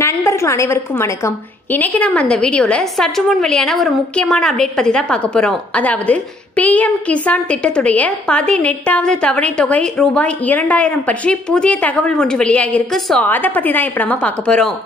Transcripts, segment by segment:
நண்பர்கள் அனைவருக்கும் வணக்கம். இன்னைக்கு நம்ம அந்த வீடியோல சற்று முன் வெளியான ஒரு முக்கியமான அப்டேட் பத்தி தான் பார்க்க போறோம். அதாவது பிஎம் கிசான் திட்டத்துடைய பதினெட்டாவது தவணை தொகை ரூபாய் இரண்டாயிரம் பற்றி புதிய தகவல் ஒன்று வெளியாகியிருக்கு. ஸோ அதை பத்தி தான் இப்ப நம்ம பார்க்க போறோம்.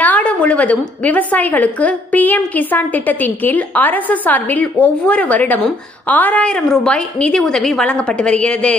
நாடு முழுவதும் விவசாயிகளுக்கு பிஎம் கிசான் திட்டத்தின் கீழ் அரசு சார்பில் ஒவ்வொரு வருடமும் ஆறாயிரம் ரூபாய் நிதி உதவி வழங்கப்பட்டு வருகிறது.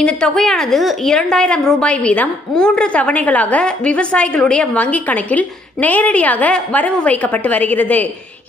இந்த தொகையானது இரண்டாயிரம் ரூபாய் வீதம் மூன்று தவணைகளாக விவசாயிகளுடைய வங்கிக் கணக்கில் நேரடியாக வரவு வைக்கப்பட்டு வருகிறது.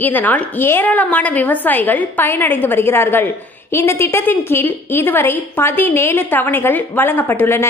இதனால் ஏராளமான விவசாயிகள் பயனடைந்து வருகிறார்கள். இந்த திட்டத்தின் கீழ் இதுவரை பதினேழு தவணைகள் வழங்கப்பட்டுள்ளன.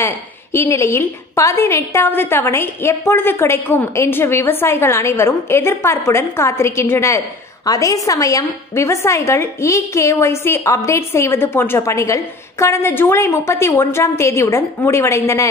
இந்நிலையில் பதினெட்டாவது தவணை எப்பொழுது கிடைக்கும் என்று விவசாயிகள் அனைவரும் எதிர்பார்ப்புடன் காத்திருக்கின்றனர். அதே சமயம் விவசாயிகள் இ கேஒய்சி அப்டேட் செய்வது போன்ற பணிகள் கடந்த ஜூலை முப்பத்தி ஒன்றாம் தேதியுடன் முடிவடைந்தன.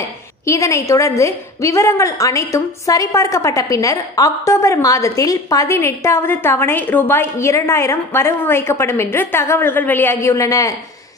இதனைத் தொடர்ந்து விவரங்கள் அனைத்தும் சரிபார்க்கப்பட்ட பின்னர் அக்டோபர் மாதத்தில் பதினெட்டாவது தவணை ரூபாய் இரண்டாயிரம் வரவு வைக்கப்படும் என்று தகவல்கள் வெளியாகியுள்ளன.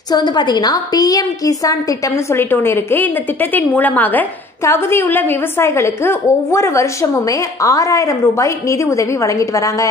ஸோ வந்து பார்த்தீங்கன்னா பிஎம் கிசான் திட்டம்னு சொல்லிட்டு ஒன்று இருக்கு. இந்த திட்டத்தின் மூலமாக தகுதியுள்ள விவசாயிகளுக்கு ஒவ்வொரு வருஷமுமே ஆறாயிரம் ரூபாய் நிதி உதவி வழங்கிட்டு வராங்க.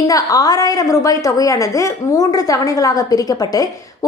இந்த ஆறாயிரம் ரூபாய் தொகையானது மூன்று தவணைகளாக பிரிக்கப்பட்டு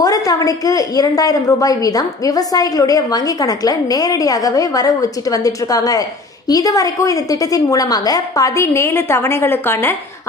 ஒரு தவணைக்கு இரண்டாயிரம் ரூபாய் வீதம் விவசாயிகளுடைய வங்கி கணக்குல நேரடியாகவே வரவு வச்சுட்டு வந்துட்டு இருக்காங்க. இதுவரைக்கும் இந்த திட்டத்தின் மூலமாக பதினேழு தவணைகளுக்கான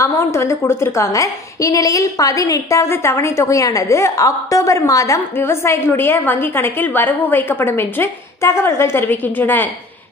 அமௌண்ட் வந்து கொடுத்துருக்காங்க. இந்நிலையில் பதினெட்டாவது தவணை தொகையானது அக்டோபர் மாதம் விவசாயிகளுடைய வங்கி கணக்கில் வரவு வைக்கப்படும் என்று தகவல்கள் தெரிவிக்கின்றன.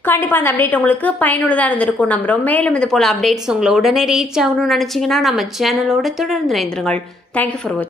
கண்டிப்பா அந்த அப்டேட் உங்களுக்கு பயனுள்ளதாக இருந்திருக்கும் நம்புறோம். மேலும் இது போல அப்டேட்ஸ் உங்களை உடனே ரீச் ஆகணும்னு நினைச்சீங்கன்னா நம்ம சேனலோட தொடர்ந்து இணைந்திருங்கள். தேங்க்யூ ஃபார் வாட்சிங்